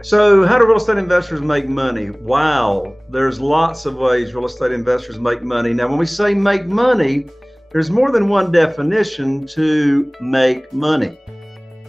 So, how do real estate investors make money? Wow, there's lots of ways real estate investors make money. Now, when we say make money, there's more than one definition to make money.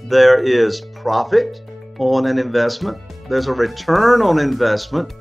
There is profit on an investment, there's a return on investment,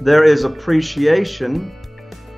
there is appreciation,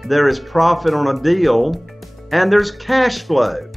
there is profit on a deal, and there's cash flow.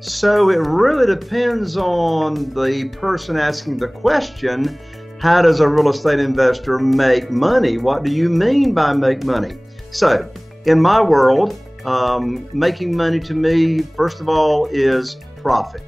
So it really depends on the person asking the question how does a real estate investor make money? What do you mean by make money? So, in my world, um, making money to me, first of all, is profit.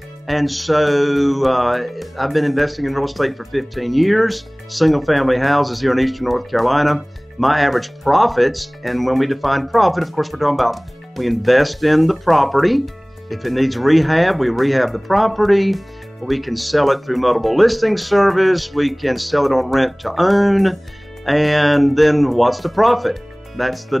And so uh, I've been investing in real estate for 15 years, single family houses here in Eastern North Carolina. My average profits, and when we define profit, of course, we're talking about we invest in the property. If it needs rehab, we rehab the property. We can sell it through multiple listing service. We can sell it on rent to own. And then what's the profit? That's the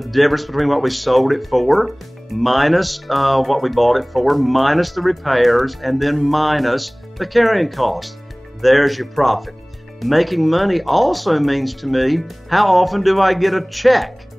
difference between what we sold it for minus uh, what we bought it for, minus the repairs, and then minus the carrying cost. There's your profit. Making money also means to me, how often do I get a check?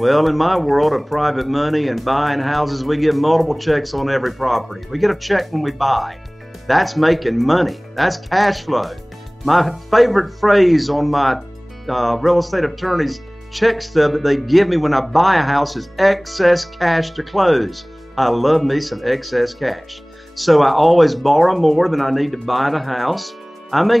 Well, in my world of private money and buying houses, we get multiple checks on every property. We get a check when we buy. That's making money. That's cash flow. My favorite phrase on my uh, real estate attorney's check stub that they give me when I buy a house is excess cash to close. I love me some excess cash. So I always borrow more than I need to buy the house. I may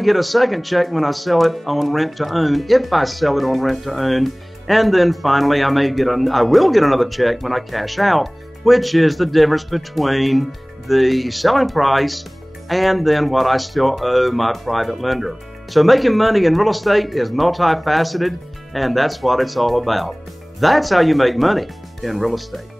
get a second check when I sell it on rent to own, if I sell it on rent to own. And then finally, I may get a, I will get another check when I cash out, which is the difference between the selling price and then what I still owe my private lender. So making money in real estate is multifaceted, and that's what it's all about. That's how you make money in real estate.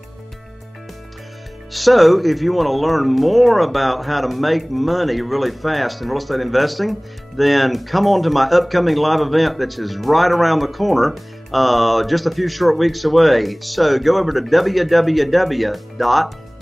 So, if you want to learn more about how to make money really fast in real estate investing, then come on to my upcoming live event, which is right around the corner, uh, just a few short weeks away. So, go over to www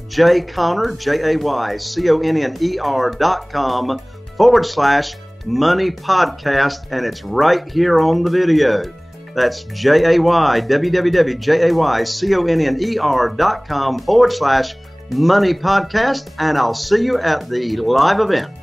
Jay Conner, J A Y C O N N R dot com forward slash money podcast, and it's right here on the video. That's J A Y www J A Y C O N N E R dot com forward slash money podcast, and I'll see you at the live event.